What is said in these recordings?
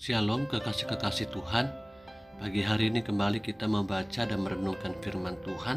Shalom kekasih-kekasih Tuhan. Pagi hari ini kembali kita membaca dan merenungkan firman Tuhan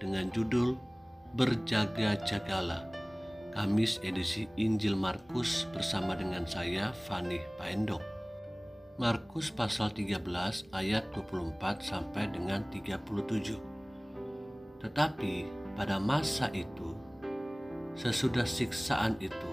Dengan judul Berjaga-jagalah. Kamis edisi Injil Markus bersama dengan saya Fani Paendok. Markus pasal 13 ayat 24 sampai dengan 37 Tetapi pada masa itu Sesudah siksaan itu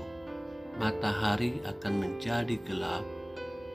Matahari akan menjadi gelap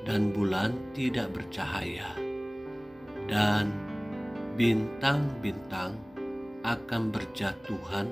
dan bulan tidak bercahaya, dan bintang-bintang akan berjatuhan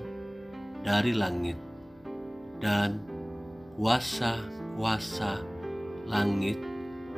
dari langit, dan kuasa-kuasa langit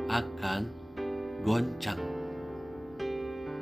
akan goncang.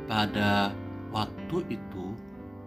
Pada waktu itu,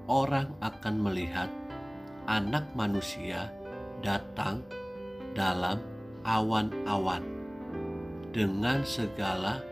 orang akan melihat Anak Manusia datang dalam awan-awan dengan segala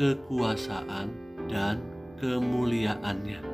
kekuasaan dan kemuliaannya.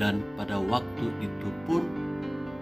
Dan pada waktu itu pun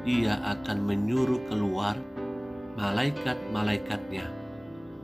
ia akan menyuruh keluar malaikat-malaikatnya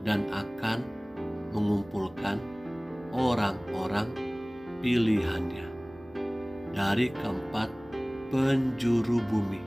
dan akan mengumpulkan orang-orang pilihannya dari keempat penjuru bumi,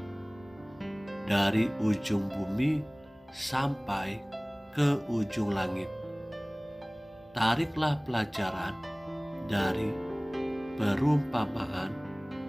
dari ujung bumi sampai ke ujung langit. Tariklah pelajaran dari perumpamaan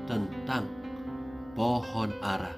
tentang pohon ara.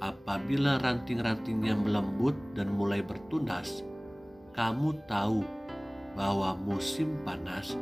Apabila ranting-rantingnya melembut dan mulai bertunas, kamu tahu bahwa musim panas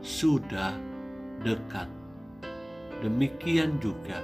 sudah dekat. Demikian juga,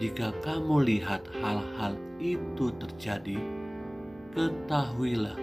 jika kamu lihat hal-hal itu terjadi, ketahuilah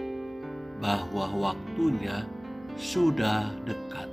bahwa waktunya sudah dekat,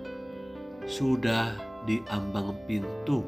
sudah di ambang pintu.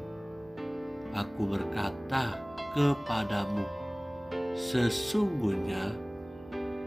Aku berkata kepadamu, sesungguhnya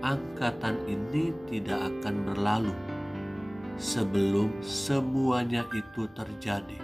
angkatan ini tidak akan berlalu sebelum semuanya itu terjadi.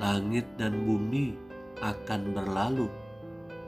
Langit dan bumi akan berlalu,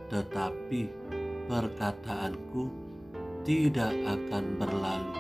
tetapi perkataanku tidak akan berlalu.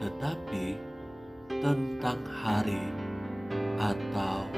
Tetapi tentang hari atau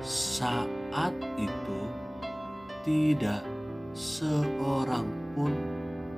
saat itu tidak seorang pun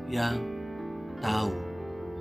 yang tahu.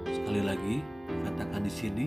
Sekali lagi, katakan di sini,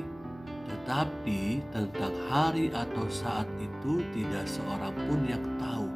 tetapi tentang hari atau saat itu tidak seorang pun yang tahu.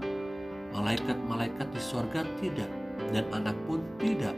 Malaikat-malaikat di sorga tidak, dan anak pun tidak.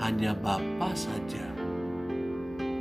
Hanya Bapa saja.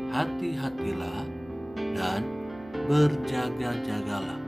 Hati-hatilah dan berjaga-jagalah.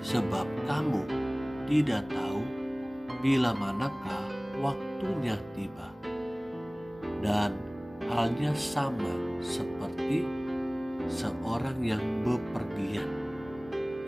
Sebab kamu tidak tahu bila manakah waktunya tiba. Dan halnya sama seperti seorang yang bepergian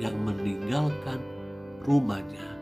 yang meninggalkan rumahnya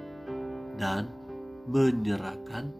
dan menyerahkan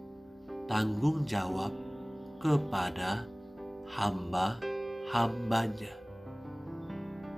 tanggung jawab kepada hamba-hambanya,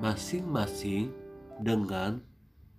masing-masing dengan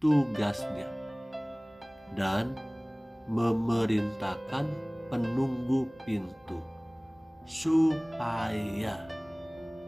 tugasnya, dan memerintahkan penunggu pintu supaya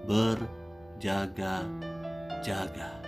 berjaga-jaga.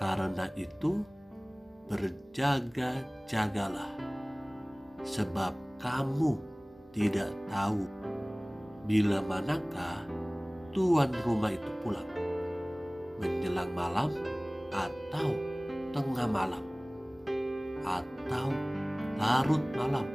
Karena itu, berjaga-jagalah, sebab kamu tidak tahu bila manakah tuan rumah itu pulang, menjelang malam atau tengah malam, atau larut malam,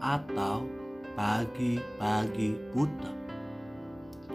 atau pagi-pagi buta,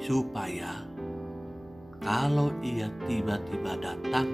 supaya kalau ia tiba-tiba datang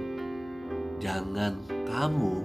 jangan kamu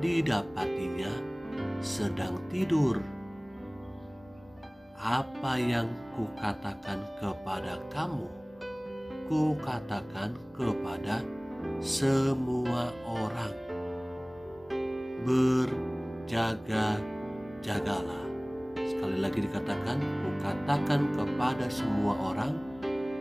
didapatinya sedang tidur. Apa yang kukatakan kepada kamu, kukatakan kepada semua orang. Berjaga-jagalah. Sekali lagi dikatakan, kukatakan kepada semua orang,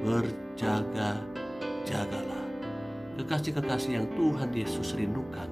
berjaga-jagalah kekasih-kekasih yang Tuhan Yesus rindukan.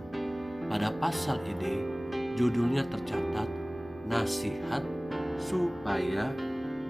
Pada pasal ini, judulnya tercatat nasihat supaya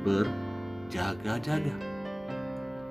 berjaga-jaga.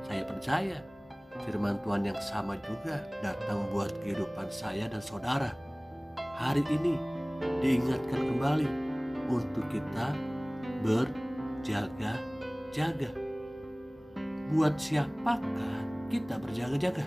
Saya percaya firman Tuhan yang sama juga datang buat kehidupan saya dan saudara. Hari ini diingatkan kembali untuk kita berjaga-jaga. Buat siapakah kita berjaga-jaga?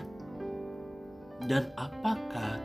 Dan apakah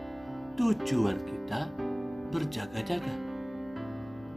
tujuan kita berjaga-jaga?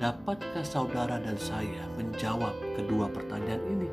Dapatkah saudara dan saya menjawab kedua pertanyaan ini?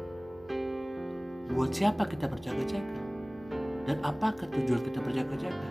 Buat siapa kita berjaga-jaga? Dan apakah tujuan kita berjaga-jaga?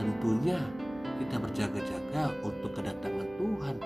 Tentunya kita berjaga-jaga untuk kedatangan Tuhan.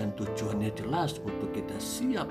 Dan tujuannya jelas untuk kita siap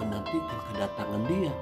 menantikan kedatangan dia.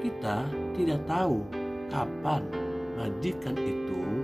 Kita tidak tahu kapan majikan itu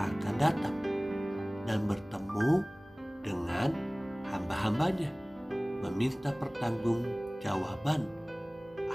akan datang dan bertemu dengan hamba-hambanya meminta pertanggungjawaban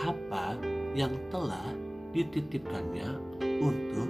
apa yang telah dititipkannya untuk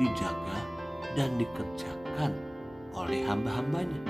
dijaga dan dikerjakan oleh hamba-hambanya.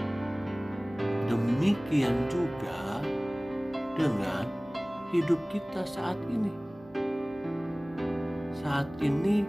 Demikian juga dengan hidup kita saat ini. Saat ini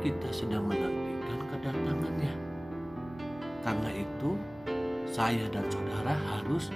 kita sedang menantikan kedatangannya. Karena itu, saya dan saudara harus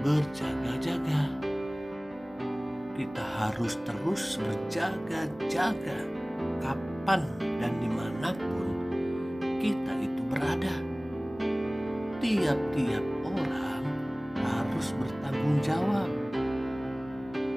berjaga-jaga. Kita harus terus berjaga-jaga kapan dan di mana pun kita itu berada. Tiap-tiap orang harus bertanggung jawab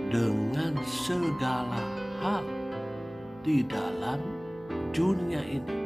dengan segala hal di dalam dunia ini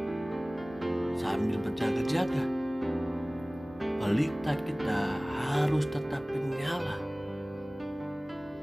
sambil berjaga-jaga pelita kita harus tetap menyala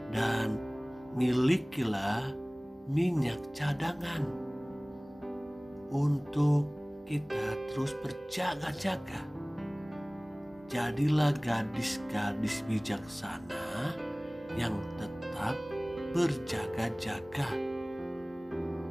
dan milikilah minyak cadangan untuk kita terus berjaga-jaga. Jadilah gadis-gadis bijaksana yang tetap berjaga-jaga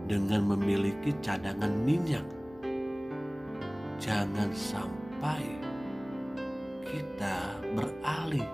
dengan memiliki cadangan minyak. Jangan sampai kita beralih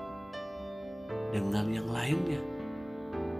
dengan yang lainnya.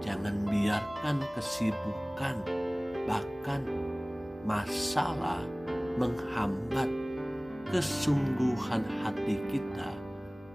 Jangan biarkan kesibukan, bahkan masalah menghambat kesungguhan hati kita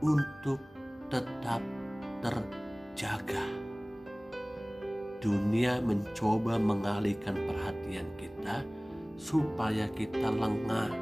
untuk tetap terjaga. Dunia mencoba mengalihkan perhatian kita supaya kita lengah,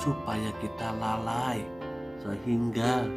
supaya kita lalai, sehingga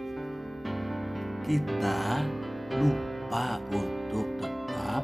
kita lupa untuk tetap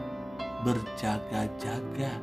berjaga-jaga,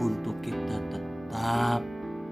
untuk kita tetap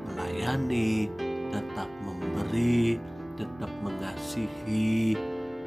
melayani, tetap memberi, tetap mengasihi,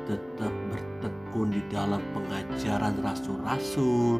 tetap bertekun di dalam pengajaran rasul-rasul,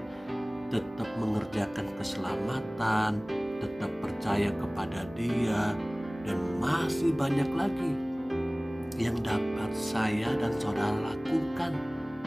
tetap mengerjakan keselamatan, tetap percaya kepada Dia, dan masih banyak lagi yang dapat saya dan saudara lakukan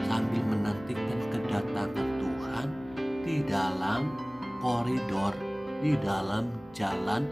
sambil menantikan kedatangan Tuhan di dalam koridor, di dalam jalan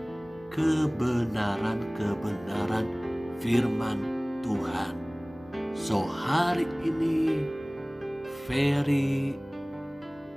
kebenaran-kebenaran firman Tuhan. So hari ini very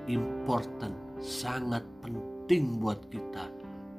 important, sangat penting buat kita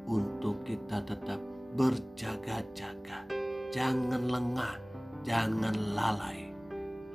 untuk kita tetap berjaga-jaga. Jangan lengah, jangan lalai.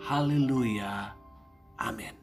Haleluya. Amin.